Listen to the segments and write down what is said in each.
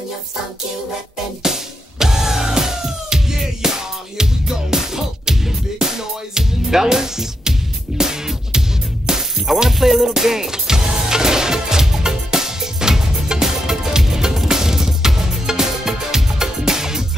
down your funky weapon. Yeah, y'all, here we go. Pumping the big noise in the Fellas, I want to play a little game.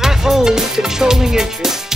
I own controlling interest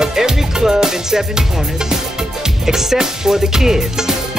of every club in Seven Corners except for the kids.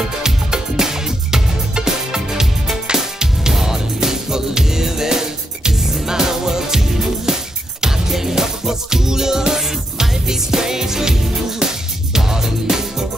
Cool us might be strange you.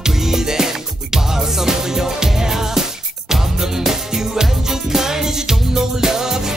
Breathing. We borrow some of your air? The problem with you and your kind is you don't know love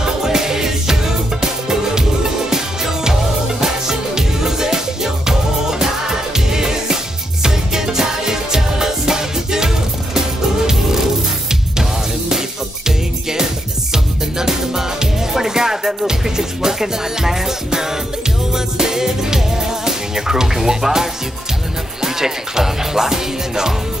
God, that little creature's working my last nerve. But no one's living there. You and your crew can whoop ours. You telling a You take the club, lock keys and all.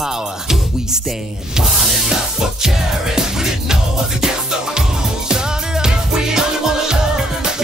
Power, we stand. I'm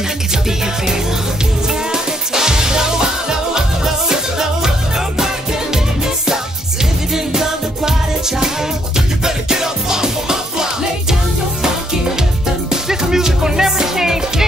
not going to be here very long. Lay down your funky weapon. This music will never change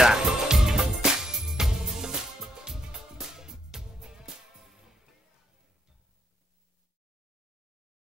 die?